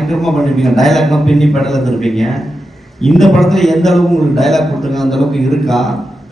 பயங்கரமாக பண்ணிருப்பீங்க. டைலாக்லாம் பின்னி படத்தில் இருந்திருப்பீங்க இந்த படத்தில் எந்த அளவுக்கு உங்களுக்கு டைலாக் கொடுத்துருங்க அந்த அளவுக்கு இருக்கா?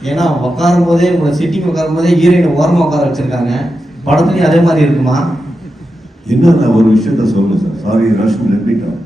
ஏன்னா உட்காரும் போதே உங்களை சிட்டிங் உட்காரும் போதே ஹீரோயினை ஓரமாக உட்கார வச்சுருக்காங்க. படத்துலையும் அதே மாதிரி இருக்குமா? இன்னும் நான் ஒரு விஷயத்த சொல்லணும் சார் சாரி ரஷ்மி லெப்பிட்டோம்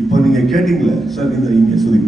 இப்போ நீங்கள் கேட்டீங்களே சார் இந்த இங்கே சுதி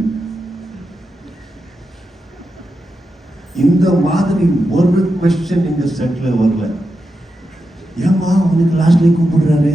இந்த மாதிரி ஒரு கொஸ்டின் இந்த செட்டில் வரல. ஏம்மா உனக்கு லாஸ்ட்லேயே கூப்பிடுறாரு?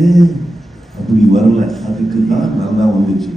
அப்படி வரல. அதுக்கு தான் நல்லா வந்துச்சு.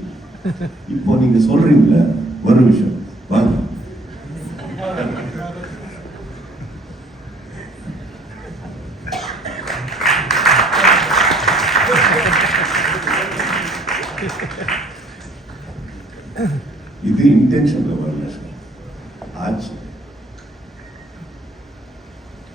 இப்போ நீங்க சொல்றீங்களே ஒரு விஷயம் வாங்க. இது இன்டென்ஷன்ல வரல ஆச்சு.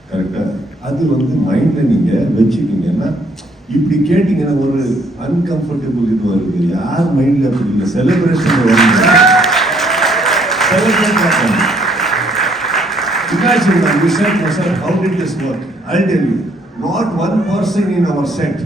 கரெக்டா அது வந்து மைண்ட்ல நீங்க வச்சுக்கிங்கன்னா இப்படி கேட்டீங்கன்னா ஒரு அன்கம்ஃபர்டபுள் இதுவாக இருக்கு யார் மைண்டில் அப்படி இல்லை? செலிப்ரேஷன் வருது. Imagine when we said, sir, how did this work? I'll tell you. Not one person in our set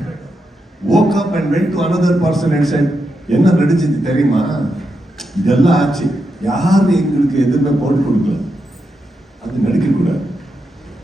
woke up and went to another person and said, என்ன நடிச்சது தெரியுமா? இதெல்லாம் ஆச்சு. யாரும் எங்களுக்கு எதுவுமே போட்டு கொடுக்கல. அது நடிக்க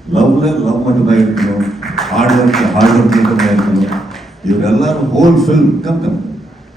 கூடாது லவ்ல லவ் மட்டும் தான் இருக்கணும் ஹார்ட் ஒர்க் ஹார்ட் ஒர்க் மட்டும் தான் இருக்கணும் இவர் எல்லாரும் whole film come come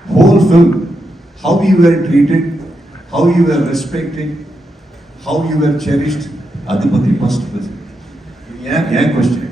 whole film how you were treated how you were respected how you were cherished அது பத்தி ஃபர்ஸ்ட் ஏன் ஏன் கொஸ்டின்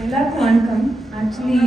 எல்லாருக்கும் வணக்கம் ஆக்சுவலி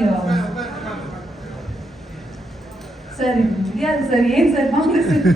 சார் முடியாது சார். ஏன் சார்? வாங்க சார்.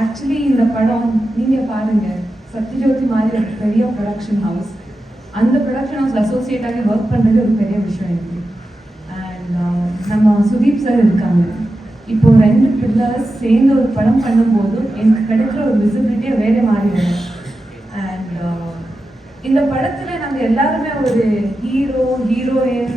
ஆக்சுவலி இந்த படம் நீங்க பாருங்க. சத்யஜோதி மாதிரி ஒரு பெரிய ப்ரொடக்ஷன் ஹவுஸ் அந்த ப்ரொடக்ஷன் ஹவுஸ் அசோசியேட் ஆகி ஒர்க் பண்றது ஒரு பெரிய விஷயம் எனக்கு. அண்ட் நம்ம சுதீப் சார் இருக்காங்க. இப்போ ரெண்டு பில்லர்ஸ் சேர்ந்து ஒரு படம் பண்ணும்போது எனக்கு கிடைக்கிற ஒரு விசிபிலிட்டியே வேற மாதிரி வரும் இந்த படத்துல நாங்க எல்லாருமே ஒரு ஹீரோ ஹீரோயின்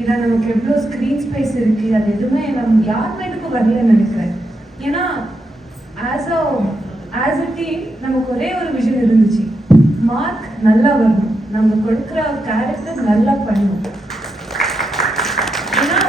இதை நமக்கு எவ்வளோ ஸ்க்ரீன் ஸ்பேஸ் இருக்கு அது எதுவுமே நம்ம யார் மைண்டுக்கும் வரலன்னு நினைக்கிறேன். ஏன்னா as a as a team நமக்கு ஒரே ஒரு விஷன் இருந்துச்சு. மார்க் நல்லா வரணும். நம்ம கொடுக்குற கேரக்டர் நல்லா பண்ணணும். ஏன்னா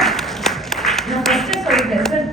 நான் ஃபர்ஸ்டே சொல்லிட்டேன். சார்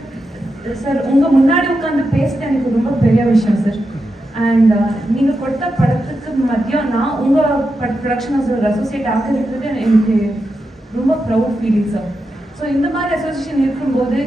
சார் உங்க முன்னாடி உட்காந்து பேசிட்டு எனக்கு ரொம்ப பெரிய விஷயம் சார் அண்ட் நீங்க கொடுத்த படத்துக்கு மத்தியம் நான் உங்கள் ப்ரொடக்ஷன் ஹவுஸ் அசோசியேட் ஆகிறது எனக்கு ரொம்ப ப்ரௌட் ஃபீலிங் சார் ஸோ இந்த மாதிரி அசோசியேஷன் இருக்கும்போது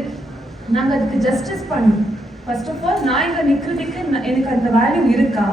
நாங்கள் அதுக்கு ஜஸ்டிஸ் பண்ணணும் ஃபர்ஸ்ட் ஆஃப் ஆல் நான் இங்கே நிற்கிறதுக்கு எனக்கு அந்த வேல்யூ இருக்கா?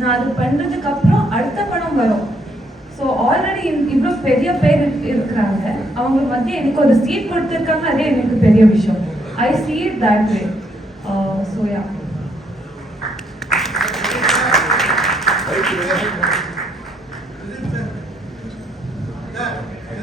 நான் அது பண்ணுறதுக்கு அப்புறம் அடுத்த படம் வரும். ஸோ ஆல்ரெடி இவ்வளோ பெரிய பேர் இருக்கிறாங்க. அவங்க மத்திய எனக்கு ஒரு சீட் கொடுத்துருக்காங்க. அதே எனக்கு பெரிய விஷயம். I see it that way. Uh, so yeah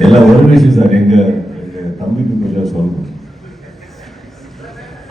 எல்லாம் ஒரு விஷயம் சார் எங்க எங்க தம்பிக்கு கொஞ்சம் சொல்லணும்.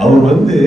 அவர் வந்து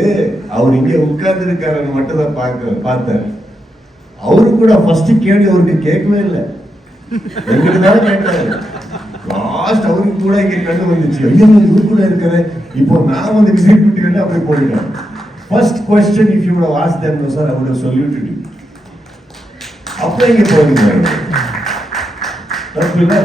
அவர் இங்க உட்கார்ந்து இருக்காருன்னு மட்டும் தான் பார்க்க பார்த்தார் அவரு கூட ஃபர்ஸ்ட் கேள்வி அவருக்கு கேட்கவே இல்லை. எங்களுக்கு தான் கேட்டாரு. லாஸ்ட் அவருக்கு கூட இங்க கண்டு வந்துச்சு. ஐயோ இவரு கூட இருக்காரு. இப்போ நான் வந்து விசிட் பண்ணிட்டு அப்படியே போயிட்டேன். First question if you was them sir அவரோட சொல்லிட்டு அப்ப இங்க போறீங்க தப்பு இல்லை